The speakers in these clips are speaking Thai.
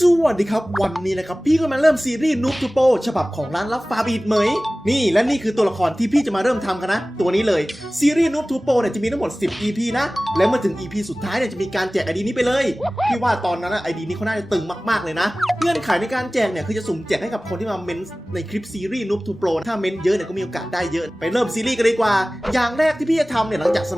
สวัสดีครับ วันนี้นะครับพี่ก็มาเริ่มซีรีส์นูบทูโปฉบับของร้านรับฟาบีดเหมย นี่และนี่คือตัวละครที่พี่จะมาเริ่มทำกันนะ ตัวนี้เลยซีรีส์นูบทูโปเนี่ยจะมีทั้งหมด 10 EP นะ แล้วเมื่อถึง EP สุดท้ายเนี่ยจะมีการแจกไอดีนี้ไปเลย พี่ว่าตอนนั้นไอดีนี้เขาน่าจะตึงมากๆเลยนะ เงื่อนไขในการแจกเนี่ยคือจะสุ่มแจกให้กับคนที่มาเมนในคลิปซีรีส์นูบทูโปถ้าเมนเยอะเนี่ยก็มีโอกาสได้เยอะ ไปเริ่มซีรีส์กันดีกว่า อย่างแรกที่พี่จะทำเนี่ยหลังจากส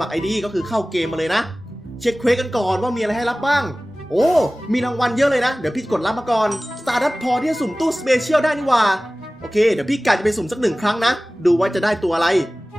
มัครไอดีก็คือเข้าเกมมาเลยนะ เช็คเควสกันก่อนว่ามีอะไรให้รับบ้าง โอ้ มีรางวัลเยอะเลยนะ เดี๋ยวพี่กดรับมาก่อน สตาร์ดัตพอที่จะสุ่มตู้สเปเชียลได้นี่ว่า โอเค เดี๋ยวพี่กะจะไปสุ่มสักหนึ่งครั้งนะ ดูว่าจะได้ตัวอะไร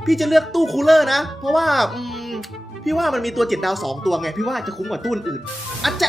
พี่จะเลือกตู้คูลเลอร์นะ เพราะว่าอืมพี่ว่ามันมีตัวเจ็ดดาวสองตัวไง พี่ว่าจะคุ้มกว่าตู้อื่นอาจจะ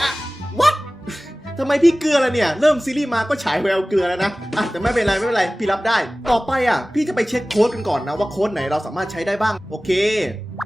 ทำไมพี่เกลือละเนี่ย เริ่มซีรีส์มาก็ฉายแววเกลือแล้วนะอะแต่ไม่เป็นไรไม่เป็นไรพี่รับได้ ต่อไปอะ พี่จะไปเช็คโค้ดกันก่อนนะว่าโค้ดไหนเราสามารถใช้ได้บ้าง โอเค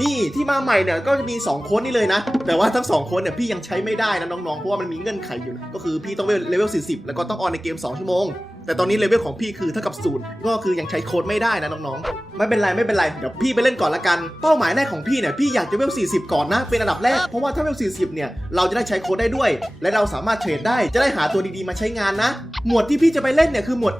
นี่ที่มาใหม่เนี่ยก็จะมี 2 โค้ดนี่เลยนะ แต่ว่าทั้ง 2 โค้ดเนี่ยพี่ยังใช้ไม่ได้นะน้องๆ เพราะว่ามันมีเงื่อนไขอยู่นะก็คือพี่ต้องเลเวล40 แล้วก็ต้องออนในเกม 2 ชั่วโมง แต่ตอนนี้เลเวลของพี่คือเท่ากับศูนย์ก็คือยังใช้โค้ดไม่ได้นะน้องๆ ไม่เป็นไรไม่เป็นไรเดี๋ยวพี่ไปเล่นก่อนละกัน เป้าหมายแรกของพี่เนี่ยพี่อยากจะเลเวล 40 ก่อนนะเป็นอันดับแรก เพราะว่าถ้าเลเวล 40 เนี่ยเราจะได้ใช้โค้ดได้ด้วย และเราสามารถเทรดได้จะได้หาตัวดีๆมาใช้งานนะ หมวดที่พี่จะไปเล่นเนี่ยคือหมวด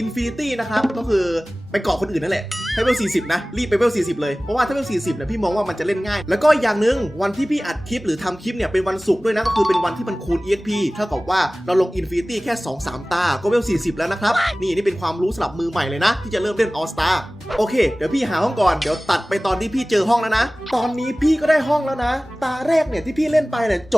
Infinity นะครับก็คือไปเกาะคนอื่นนั่นแหละถ้าเลเวล 40 นะ รีบไปเลเวล 40 เลย เพราะว่าถ้าเลเวล 40 เนี่ยพี่มองว่ามันจะเล่นง่าย แล้วก็อย่างหนึ่งวันที่พี่อัดคลิปหรือทำคลิปเนี่ยเป็นวันศุกร์ด้วยนะก็คือเป็นวันที่มันคูณ EXP เท่ากับว่าเราลง Infinity แค่ 2-3 ตาก็เลเวล 40 แล้วนะครับนี่นี่เป็นความรู้สำหรับมือใหม่เลยนะ ที่จะเริ่มเล่นออสตาโอเค เดี๋ยวพี่หาห้องก่อน เดี๋ยวตัดไปตอนที่พี่เจอห้องแล้วนะ ตอนนี้พี่ก็ได้ห้องแล้วนะ ตาแรกเนี่ยที่พี่เล่นไปเนี่ยจ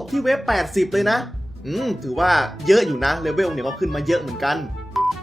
บที่เว็บ80 เลยนะ อืมถือว่าเยอะอยู่นะเลเวลเนี่ยก็ขึ้นมาเยอะเหมือนกัน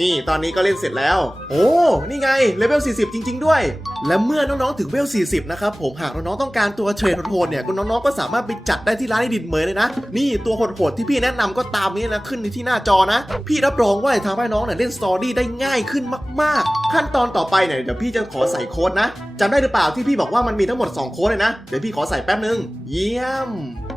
นี่ตอนนี้ก็เล่นเสร็จแล้ว โอ้ นี่ไงเลเวล 40 จริง ๆ ด้วย และเมื่อน้อง ๆ ถึงเวล 40 นะครับผมหากน้อง ๆ ต้องการตัวเทรดโหดๆเนี่ยก็น้อง ๆ ก็สามารถไปจัดได้ที่ร้านดิดเหมยเลยนะ นี่ตัวโหดๆที่พี่แนะนำก็ตามนี้นะขึ้นในที่หน้าจอนะ พี่รับรองว่าทำให้น้องเนี่ยเล่นสตอรี่ได้ง่ายขึ้นมาก ๆ ขั้นตอนต่อไปเนี่ยเดี๋ยวพี่จะขอใส่โค้ดนะจำได้หรือเปล่าที่พี่บอกว่ามันมีทั้งหมด 2 โค้ดเลยนะเดี๋ยวพี่ขอใส่แป๊บนึง เยี่ยม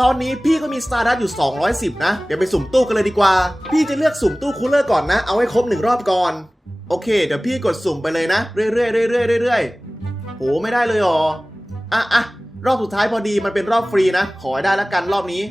ตอนนี้พี่ก็มีสตาร์ดัตอยู่ 210 นะ เดี๋ยวไปสุ่มตู้กันเลยดีกว่า พี่จะเลือกสุ่มตู้คูลเลอร์ก่อนนะ เอาให้ครบหนึ่งรอบก่อน โอเค เดี๋ยวพี่กดสุ่มไปเลยนะ เรื่อยๆเรื่อยๆเรื่อยๆโหไม่ได้เลยเหรอ อะอะรอบสุดท้ายพอดีมันเป็นรอบฟรีนะ ขอให้ได้แล้วกันรอบนี้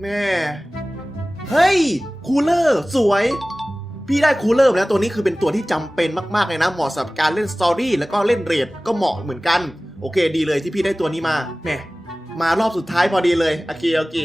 แม่ เฮ้ย คูลเลอร์ สวย พี่ได้คูลเลอร์แล้วตัวนี้คือเป็นตัวที่จำเป็นมากๆเลยนะ เหมาะสำหรับการเล่นสตอรี่แล้วก็เล่นเรดก็เหมาะเหมือนกัน โอเค ดีเลยที่พี่ได้ตัวนี้มาแหม มารอบสุดท้ายพอดีเลยโอเคโอเค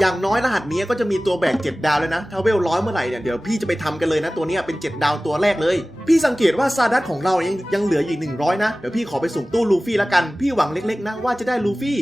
อย่างน้อยรหัสนี้ก็จะมีตัวแบก7ดาวเลยนะ ถ้าเวลร้อยเมื่อไหร่เนี่ยเดี๋ยวพี่จะไปทำกันเลยนะตัวนี้เป็น 7 ดาวตัวแรกเลย พี่สังเกตว่าซาดัสของเรายังยังเหลืออยู่อีก 100 นะ เดี๋ยวพี่ขอไปสุ่มตู้ลูฟี่ละกัน พี่หวังเล็กๆนะว่าจะได้ลูฟี่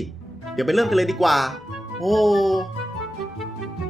เดี๋ยวไปเริ่มกันเลยดีกว่า โอ้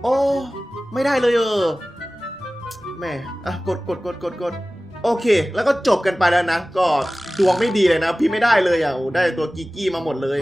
โอ้ไม่ได้เลยเออแม่อะกดกดกดกดกดโอเค แล้วก็จบกันไปแล้วนะ ก็ดวงไม่ดีเลยนะ พี่ไม่ได้เลยอะได้ตัวกิกี้มาหมดเลย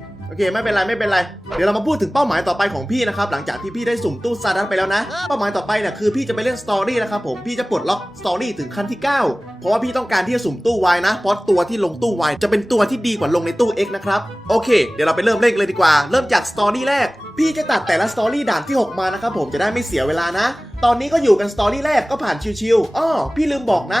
โอเคไม่เป็นไรไม่เป็นไร เดี๋ยวเรามาพูดถึงเป้าหมายต่อไปของพี่นะครับหลังจากที่พี่ได้สุ่มตู้ซาดัสไปแล้วนะ เป้าหมายต่อไปเนี่ยคือพี่จะไปเล่นสตอรี่นะครับผมพี่จะปลดล็อกสตอรี่ถึงขั้นที่ 9 เพราะว่าพี่ต้องการที่จะสุ่มตู้วายนะ เพราะตัวที่ลงตู้วายจะเป็นตัวที่ดีกว่าลงในตู้ X นะครับโอเค เดี๋ยวเราไปเริ่มเล่นกันเลยดีกว่า เริ่มจากสตอรี่แรก พี่จะตัดแต่ละสตอรี่ด่านที่ 6 มานะครับผมจะได้ไม่เสียเวลานะ ตอนนี้ก็อยู่กันสตอรี่แรกก็ผ่านชิวๆอ้อพี่ลืมบอกนะ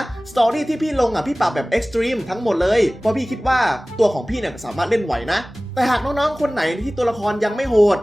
สตอรี่ที่พี่ลงอะพี่ปรับแบบเอ็กซ์ตรีมทั้งหมดเลย เพราะพี่คิดว่าตัวของพี่เนี่ยสามารถเล่นไหวนะ แต่หากน้องๆ คนไหนที่ตัวละครยังไม่โหด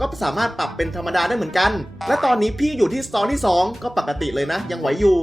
ก็สามารถปรับเป็นธรรมดาได้เหมือนกัน และตอนนี้พี่อยู่ที่สตอรี่2ก็ปกติเลยนะ ยังไหวอยู่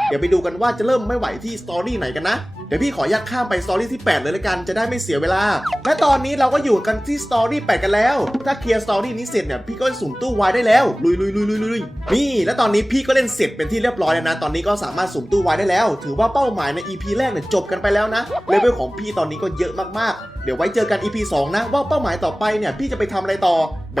เดี๋ยวไปดูกันว่าจะเริ่มไม่ไหวที่สตอรี่ไหนกันนะ เดี๋ยวพี่ขอยัดข้ามไปสตอรี่ที่ 8 เลยละกันจะได้ไม่เสียเวลา และตอนนี้เราก็อยู่กันที่สตอรี่8กันแล้ว ถ้าเคลียร์สตอรี่นี้เสร็จเนี่ยพี่ก็สุ่มตู้วายได้แล้ว ลุยลุยลุยลุยลุยนี่และตอนนี้พี่ก็เล่นเสร็จเป็นที่เรียบร้อยแล้วนะ ตอนนี้ก็สามารถสุ่มตู้วายได้แล้ว ถือว่าเป้าหมายใน EP แรกเนี่ยจบกันไปแล้วนะเลเวลของพี่ตอนนี้ก็เยอะมากๆ เดี๋ยวไว้เจอกัน EP 2 นะ ว่าเป้าหมายต่อไปเนี่ยพี่จะไปทำอะไรต่อแบ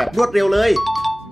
บรวดเร็วเลย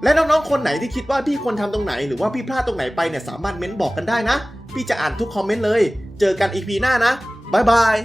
และน้องๆ คนไหนที่คิดว่าพี่ควรทำตรงไหนหรือว่าพี่พลาดตรงไหนไปเนี่ยสามารถเม้นบอกกันได้นะ พี่จะอ่านทุกคอมเมนต์เลย เจอกัน EP หน้านะ บ๊ายบาย